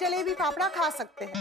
जलेबी फाफड़ा खा सकते हैं।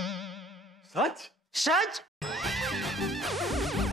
सच? सच?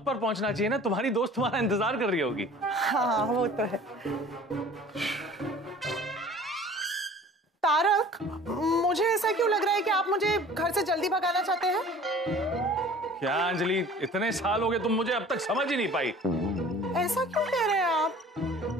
पर पहुँचना चाहिए ना तुम्हारी दोस्त तुम्हारा इंतज़ार कर रही होगी। हाँ वो तो है। तारक मुझे ऐसा क्यों लग रहा है कि आप मुझे घर से जल्दी भगाना चाहते हैं? क्या अंजलि इतने साल हो गए तुम मुझे अब तक समझ ही नहीं पाई। ऐसा क्यों कह रहे हैं आप?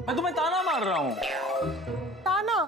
मैं तुम्हें ताना मार रहा हूँ। ताना?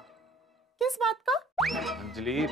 किस बात का? अंजलि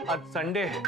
आज संडे है।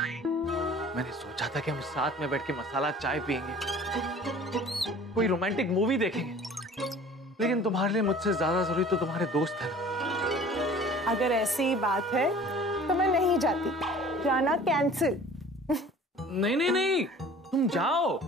मैंने सोचा था कि हम साथ में बैठ के मसाला चाय पियेंगे। कोई रोमांटिक मूवी देखेंगे। लेकिन तुम्हारे लिए मुझसे ज़्यादा ज़रूरी तो तुम्हारे दोस्त है अगर ऐसी ही बात है तो मैं नहीं जाती। जाना कैंसिल नहीं नहीं नहीं। तुम जाओ।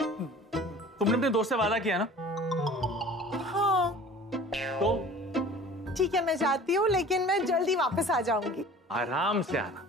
तुमने अपने दोस्त से वादा किया ना? हाँ। तो? ठीक है मैं जाती हूँ लेकिन मैं जल्दी वापस आ जाऊँगी। आराम से आना।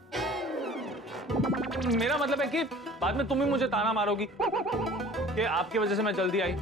मेरा मतलब है कि बाद में तुम ही मुझे ताना मारोगी कि आपकी वजह से मैं जल्दी आई।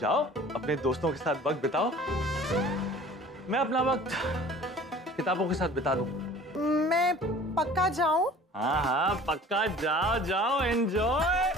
जाओ अपने दोस्तों के साथ वक्त बिताओ। मैं अपना वक्त किताबों के साथ बिता दूँ। मैं पक्का जाऊँ? हाँ हाँ पक्का जाओ जाओ एंजॉय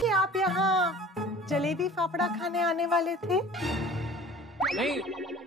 कि आप यहाँ जलेबी फाफड़ा खाने आने वाले थे? नहीं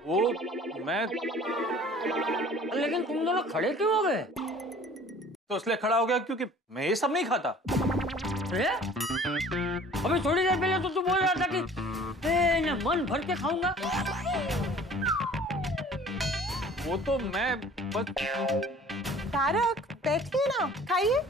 वो मैं लेकिन तुम दोनों खड़े क्यों हो गए? तो इसलिए खड़ा हो गया क्योंकि मैं ये सब नहीं खाता। अरे अभी थोड़ी देर पहले तो तू बोल रहा था कि ए, मन भर के खाऊँगा। वो तो मैं बस तारक बैठिए ना खाइए।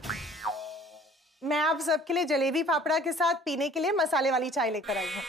मैं आप सबके लिए जलेबी फाफड़ा के साथ पीने के लिए मसाले वाली चाय लेकर आई हूँ।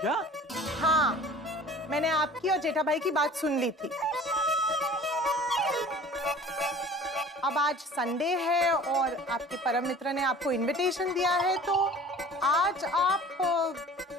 क्या? हाँ मैंने आपकी और जेठा भाई की बात सुन ली थी। अब आज संडे है और आपके परम मित्र ने आपको इनविटेशन दिया है तो आज आप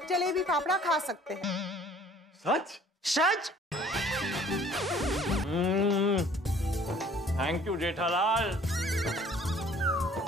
जलेबी फाफड़ा खा सकते हैं। सच? सच? Thank you Jethalal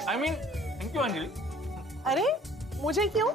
I mean thank you Anjali अरे मुझे क्यों?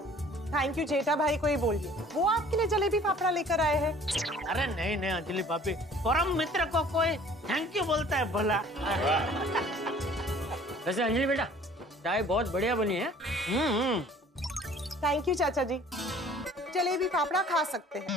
थैंक यू जेठा भाई को ही बोलिए वो आपके लिए जलेबी फाफड़ा लेकर आए हैं। अरे नहीं नहीं अंजलि भाभी परम मित्र को कोई थैंक यू बोलता है भला। वैसे अंजलि बेटा चाय बहुत बढ़िया बनी है। हम्म। थैंक यू चाचा जी। जलेबी फाफड़ा खा सकते हैं।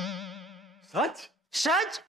सच? सच?